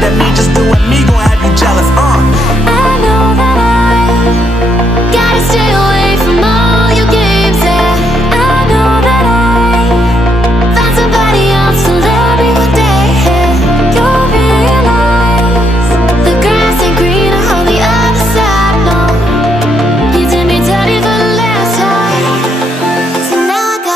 that me just doing me gon' have you jealous.